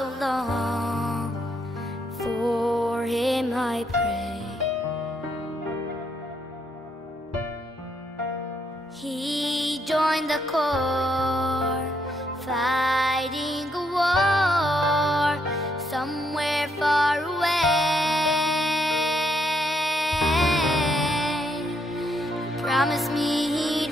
so long.